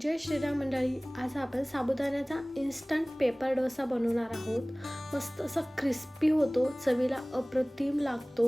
जय श्रीराम मंडळी आज आपण साबुदाण्याचा इन्स्टंट पेपर डोसा बनवणार आहोत. मस्त असा क्रिस्पी होतो चवीला अप्रतिम लागतो.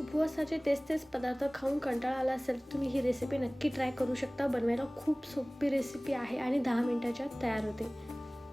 उपवासाचे तेच तेच पदार्थ खाऊन कंटाळा आला असेल तुम्ही ही रेसिपी नक्की ट्राय करू शकता. बनवायला खूप सोपी रेसिपी आहे आणि दहा मिनिटाच्यात तयार होते.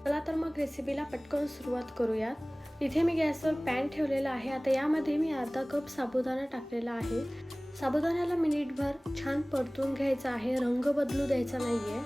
चला तर मग रेसिपीला पटकन सुरुवात करूयात. इथे मी गॅसवर पॅन ठेवलेला आहे. आता यामध्ये मी अर्धा कप साबुदाणा टाकलेला आहे. साबुदाण्याला मिनिटभर छान परतून घ्यायचा आहे रंग बदलू द्यायचा नाही आहे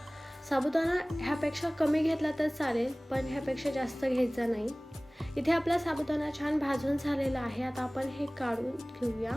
साबुदाणा ह्यापेक्षा कमी घेतला तर चालेल पण ह्यापेक्षा जास्त घ्यायचा नाही. इथे आपला साबुदाणा छान भाजून झालेला आहे आता आपण हे काढून घेऊया.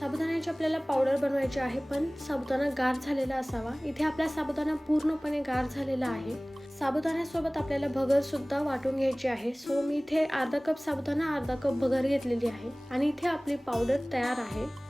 साबुदाण्याची आपल्याला पावडर बनवायची आहे पण साबुदाणा गार झालेला असावा. इथे आपला साबुदाणा पूर्णपणे गार झालेला आहे. साबुदाण्यासोबत आपल्याला भगर सुद्धा वाटून घ्यायची आहे. सो मी इथे अर्धा कप साबुदाणा अर्धा कप भगर घेतलेली आहे. आणि इथे आपली पावडर तयार आहे.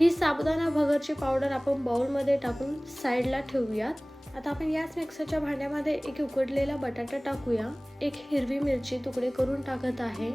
ही साबुदाणा भगरची पावडर आपण बाउलमध्ये टाकून साईडला ठेवूयात. आता आपण याच मिक्सरच्या भांड्यामध्ये एक उकडलेला बटाटा टाकूया. एक हिरवी मिरची तुकडे करून टाकत आहे.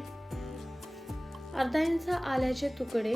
अर्धा इंच आल्याचे तुकडे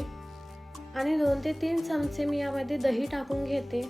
आणि दोन ते तीन चमचे मी यामध्ये दही टाकून घेते.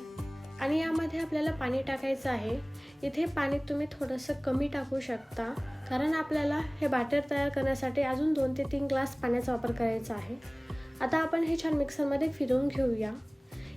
आणि यामध्ये आपल्याला पाणी टाकायचं आहे. इथे पाणी तुम्ही थोडंसं कमी टाकू शकता. कारण आपल्याला हे बॅटर तयार करण्यासाठी अजून दोन ते तीन ग्लास पाण्याचा वापर करायचा आहे. आता आपण हे छान मिक्सरमध्ये फिरवून घेऊया.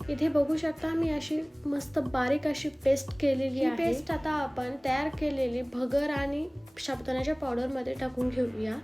इथे बघू शकता मी अशी मस्त बारीक अशी पेस्ट केलेली आहे. पेस्ट आता आपण तयार केलेली भगर आणि साबुदाण्याच्या पावडरमध्ये टाकून घेऊया.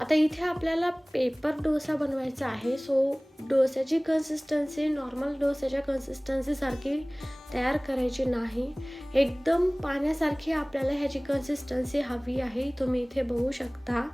आता इथे आपल्याला पेपर डोसा बनवायचा आहे. सो डोस्याची कन्सिस्टन्सी नॉर्मल डोस्याच्या कन्सिस्टन्सीसारखी तयार करायची नाही. एकदम पाण्यासारखी आपल्याला ह्याची कन्सिस्टन्सी हवी आहे. तुम्ही इथे बघू शकता.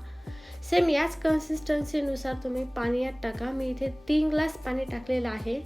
सेम याच कन्सिस्टन्सीनुसार तुम्ही पाणी यात टाका. मी इथे तीन ग्लास पाणी टाकलेलं आहे.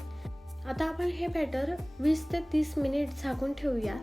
आता आपण हे बॅटर वीस ते तीस मिनिट झाकून ठेवूया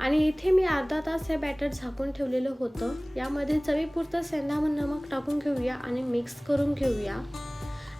आणि इथे मी अर्धा तास हे बॅटर झाकून ठेवलेलं होतं. यामध्ये चवीपुरतं सेंधामन नमक टाकून घेऊया आणि मिक्स करून घेऊया.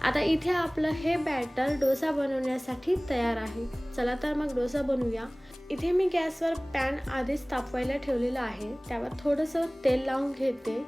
आता इथे आपलं हे बॅटर डोसा बनवण्यासाठी तयार आहे. चला तर मग डोसा बनवूया. इथे मी गॅसवर पॅन आधीच तापवायला ठेवलेलं आहे. त्यावर थोडंसं तेल लावून घेते.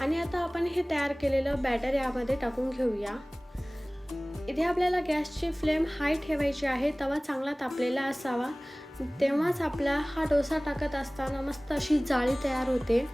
आणि आता आपण हे तयार केलेलं बॅटर यामध्ये टाकून घेऊया. इथे आपल्याला गॅसची फ्लेम हाय ठेवायची आहे तवा चांगला तापलेला असावा. तेव्हाच आपला हा डोसा टाकत असताना मस्त अशी जाळी तयार होते.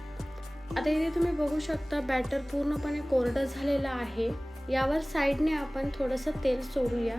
आता इथे तुम्ही बघू शकता बॅटर पूर्णपणे कोरडं झालेलं आहे. यावर साईडने आपण थोडंसं तेल सोडूया.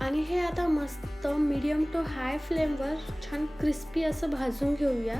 आणि हे आता मस्त मीडियम टू हाय फ्लेमवर छान क्रिस्पी असं भाजून घेऊया.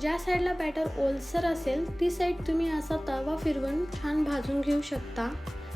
ज्या साईडला बॅटर ओलसर असेल ती साईड तुम्ही असा तवा फिरवून छान भाजून घेऊ शकता.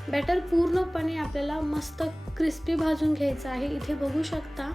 बॅटर पूर्णपणे आपल्याला मस्त क्रिस्पी भाजून घ्यायचा आहे. इथे बघू शकता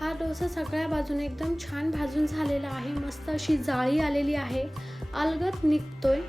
हा डोसा सगळ्या बाजूने एकदम छान भाजून झालेला आहे. मस्त अशी जाळी आलेली आहे. अलगत निघतोय.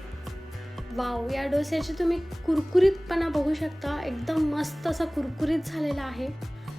वाव या डोस्याची तुम्ही कुरकुरीतपणा बघू शकता. एकदम मस्त असा कुरकुरीत झालेला आहे.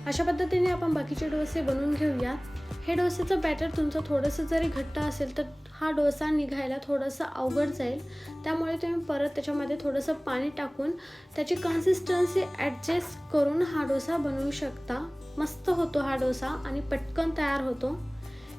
अशा पद्धतीने आपण बाकीचे डोसे बनवून घेऊयात. हे डोसेचं बॅटर तुमचं थोडंसं जरी घट्ट असेल तर हा डोसा निघायला थोडंसं अवघड जाईल. त्यामुळे तुम्ही परत त्याच्यामध्ये थोडंसं पाणी टाकून त्याची कन्सिस्टन्सी ॲडजस्ट करून हा डोसा बनवू शकता. मस्त होतो हा डोसा आणि पटकन तयार होतो.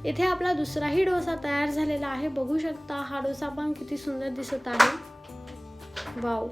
इथे आपला दुसराही डोसा तयार झालेला आहे. बघू शकता हा डोसा पण किती सुंदर दिसत आहे. वाव.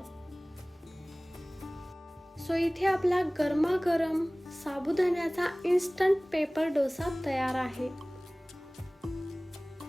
सो इथे आपला गरमागरम साबुदाण्याचा इन्स्टंट पेपर डोसा तयार आहे.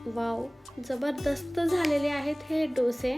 वाव जबरदस्त झालेले आहेत हे डोसे.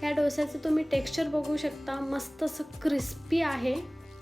ह्या डोस्याचं तुम्ही टेक्स्चर बघू शकता मस्त असं क्रिस्पी आहे.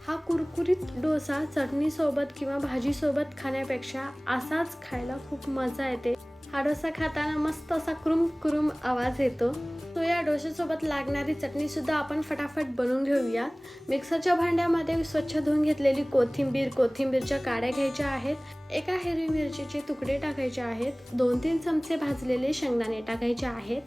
हा कुरकुरीत डोसा चटणीसोबत किंवा भाजीसोबत खाण्यापेक्षा असाच खायला खूप मजा येते. हा डोसा खाताना मस्त असा कुरुम कुरुम आवाज येतो. तो या डोशासोबत लागणारी चटणीसुद्धा आपण फटाफट बनवून घेऊयात मिक्सरच्या भांड्यामध्ये स्वच्छ धुवून घेतलेली कोथिंबीर कोथिंबीरच्या काड्या घ्यायच्या आहेत. एका हिरवी मिरचीचे तुकडे टाकायचे आहेत. दोन तीन चमचे भाजलेले शेंगदाणे टाकायचे आहेत.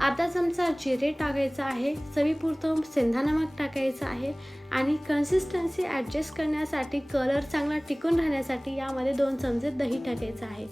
अर्धा चमचा जिरे टाकायचा आहे. चवीपुरतं सेंधा नमक टाकायचं आहे. आणि कन्सिस्टन्सी ॲडजस्ट करण्यासाठी कलर चांगला टिकून राहण्यासाठी यामध्ये दोन चमचे दही टाकायचं आहे.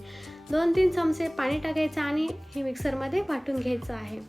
दोन तीन चमचे पाणी टाकायचं आणि हे मिक्सरमध्ये वाटून घ्यायचं आहे.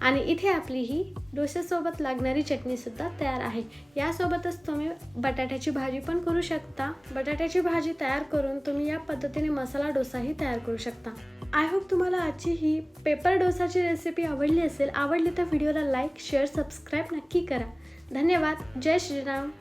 आणि इथे आपली ही डोश्यासोबत लागणारी चटणीसुद्धा तयार आहे. यासोबतच तुम्ही बटाट्याची भाजी पण करू शकता. बटाट्याची भाजी तयार करून तुम्ही या पद्धतीने मसाला डोसाही तयार करू शकता. आय होप तुम्हाला आजची ही पेपर डोसाची रेसिपी आवडली असेल आवडली तर व्हिडिओला लाईक शेअर सबस्क्राईब नक्की करा. धन्यवाद. जय श्रीराम.